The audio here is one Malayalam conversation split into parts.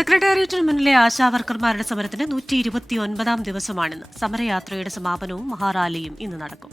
സെക്രട്ടേറിയറ്റിന് മുന്നിലെ ആശാവർക്കർമാരുടെ സമരത്തിന് നൂറ്റി ഇരുപത്തി ഒൻപതാം ദിവസമാണിന്ന്. സമരയാത്രയുടെ സമാപനവും മഹാറാലിയും ഇന്ന് നടക്കും.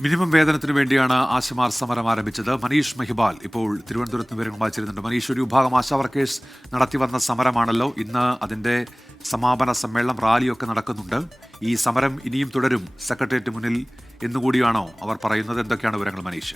മിനിമം വേതനത്തിന് വേണ്ടിയാണ് ആശമാർ സമരം ആരംഭിച്ചത്. മനീഷ് മെഹിബാൽ ഇപ്പോൾ തിരുവനന്തപുരത്ത് വിവരങ്ങളുമായി ചേരുന്നുണ്ട് മനീഷ് ഒരു വിഭാഗം ആശാവർക്കേഴ്സ് നടത്തി വന്ന സമരമാണല്ലോ. ഇന്ന് അതിന്റെ സമാപന സമ്മേളനം റാലിയൊക്കെ നടക്കുന്നുണ്ട്. ഈ സമരം ഇനിയും തുടരും. സെക്രട്ടേറിയറ്റ് മുന്നിൽ എന്നുകൂടിയാണോ അവർ പറയുന്നത്? എന്തൊക്കെയാണ് വിവരങ്ങൾ മനീഷ്?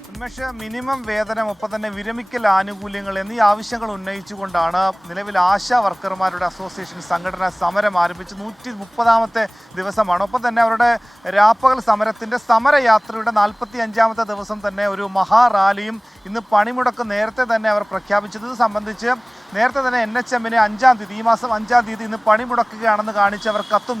ഉന്മേഷ മിനിമം വേതനം ഒപ്പം തന്നെ വിരമിക്കൽ ആനുകൂല്യങ്ങൾ എന്നീ ആവശ്യങ്ങൾ ഉന്നയിച്ചുകൊണ്ടാണ് നിലവിൽ ആശാ വർക്കർമാരുടെ അസോസിയേഷൻ സംഘടന സമരം ആരംഭിച്ച് നൂറ്റി മുപ്പതാമത്തെ ദിവസമാണ്. ഒപ്പം തന്നെ അവരുടെ രാപ്പകൽ സമരത്തിന്റെ സമരയാത്രയുടെ നാൽപ്പത്തി അഞ്ചാമത്തെ ദിവസം തന്നെ ഒരു മഹാറാലിയും ഇന്ന് പണിമുടക്ക് നേരത്തെ തന്നെ അവർ പ്രഖ്യാപിച്ചത്. സംബന്ധിച്ച് നേരത്തെ തന്നെ എൻ എച്ച് എമ്മിന് അഞ്ചാം തീയതി ഈ മാസം അഞ്ചാം തീയതി ഇന്ന് പണിമുടക്കുകയാണെന്ന് കാണിച്ച് അവർ കത്തും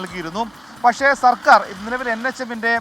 നൽകിയിരുന്നു. പക്ഷേ സർക്കാർ നിലവിൽ എൻ എച്ച് എമ്മിന്റെ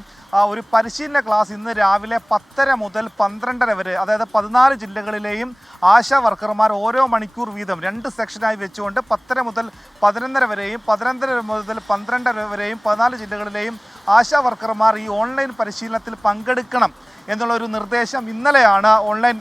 ഒരു പരിശീലന ക്ലാസ് ഇന്ന് രാവിലെ പത്തര മുതൽ പന്ത്രണ്ടര വരെ അതായത് പതിനാല് ജില്ലകളിലെയും ആശാ വർക്കർമാർ ഓരോ മണിക്കൂർ വീതം രണ്ട് സെക്ഷനായി വെച്ചുകൊണ്ട് പത്തര മുതൽ പതിനൊന്നര വരെയും പതിനൊന്നര മുതൽ പന്ത്രണ്ടര വരെയും പതിനാല് ജില്ലകളിലെയും ആശാ വർക്കർമാർ ഈ ഓൺലൈൻ പരിശീലനത്തിൽ പങ്കെടുക്കണം. എന്നുള്ള ഒരു നിർദ്ദേശം ഇന്നലെയാണ് ഓൺലൈൻ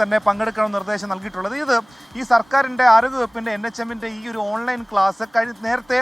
തന്നെ പങ്കെടുക്കണം നിർദ്ദേശം നൽകിയിട്ടുള്ളത്. ഇത് ഈ സർക്കാരിന്റെ ആരോഗ്യവകുപ്പിന്റെ എൻ എച്ച് എമ്മിന്റെ ഈ ഒരു ഓൺലൈൻ ക്ലാസ് കഴി നേരത്തെ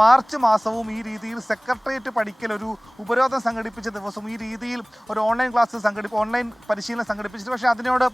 മാർച്ച് മാസവും ഈ രീതിയിൽ സെക്രട്ടേറിയറ്റ് പഠിക്കൽ ഒരു ഉപരോധം സംഘടിപ്പിച്ച ദിവസം ഈ രീതിയിൽ ഒരു ഓൺലൈൻ ക്ലാസ് സംഘടിപ്പി ഓൺലൈൻ പരിശീലനം സംഘടിപ്പിച്ചിട്ട് പക്ഷേ അതിനോട്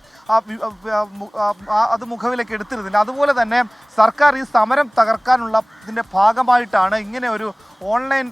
അത് മുഖവിലേക്ക് എടുത്തിരുന്നില്ല. അതുപോലെ തന്നെ സർക്കാർ ഈ സമരം തകർക്കാനുള്ള ഇതിന്റെ ഭാഗമായിട്ടാണ് ഇങ്ങനെ ഒരു ഓൺലൈൻ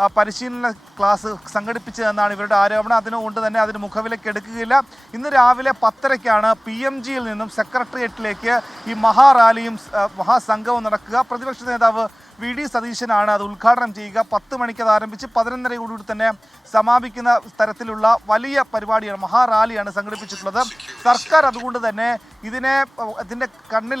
പരിശീലന ക്ലാസ് സംഘടിപ്പിച്ചതെന്നാണ് ഇവരുടെ ആരോപണം. അതിനുകൊണ്ട് തന്നെ അതിന് മുഖവിലേക്ക് എടുക്കുകയില്ല. ഇന്ന് രാവിലെ പത്തരയ്ക്കാണ് പി എം ജിയിൽ നിന്നും സെക്രട്ടേറിയറ്റിലേക്ക് ഈ മഹാറാലിയും മഹാസംഘവും നടക്കുക. പ്രതിപക്ഷ നേതാവ് വി ഡി സതീശനാണ് അത് ഉദ്ഘാടനം ചെയ്യുക. പത്ത് മണിക്ക് അത് ആരംഭിച്ച് പതിനൊന്നരയോടുകൂടി തന്നെ സമാപിക്കുന്ന തരത്തിലുള്ള വലിയ പരിപാടിയാണ് മഹാറാലിയാണ് സംഘടിപ്പിച്ചിട്ടുള്ളത്. സർക്കാർ അതുകൊണ്ട് തന്നെ ഇതിനെ ഇതിന്റെ കണ്ണിൽ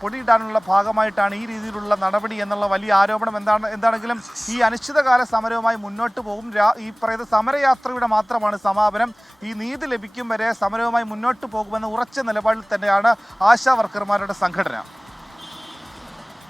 പൊടിയിടാനുള്ള ഭാഗമായിട്ടാണ് ഈ രീതിയിലുള്ള നടപടി എന്നുള്ള വലിയ ആരോപണം എന്താണ് എന്താണെങ്കിലും ഈ അനിശ്ചിതകാല സമരവുമായി മുന്നോട്ട് പോകും. ഈ പറയുന്ന സമരയാത്രയുടെ മാത്രമാണ് സമാപനം. ഈ നീതി ലഭിക്കും വരെ സമരവുമായി മുന്നോട്ട് പോകുമെന്ന ഉറച്ച നിലപാടിൽ തന്നെയാണ് ആശാ വർക്കർമാരുടെ സംഘടന.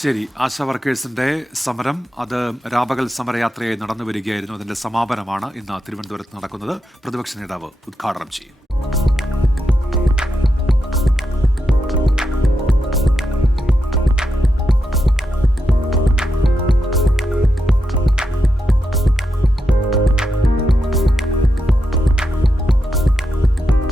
ശരി ആശാ വർക്കേഴ്സിന്റെ സമരം അത് രാപകൽ സമരയാത്രയായി നടന്നു വരികയായിരുന്നു. അതിന്റെ സമാപനമാണ് ഇന്ന് തിരുവനന്തപുരത്ത് നടക്കുന്നത്. പ്രതിപക്ഷ നേതാവ് ഉദ്ഘാടനം ചെയ്യും.